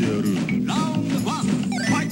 してやるンドワンファ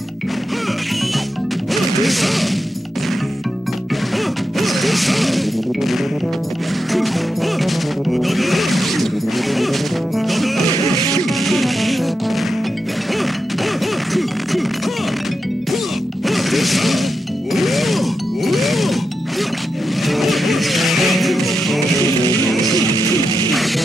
イ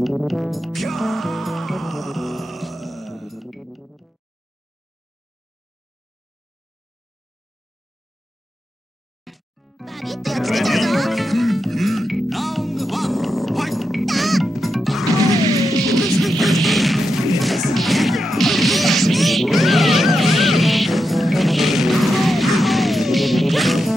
Ah!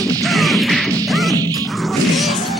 Oh, yes!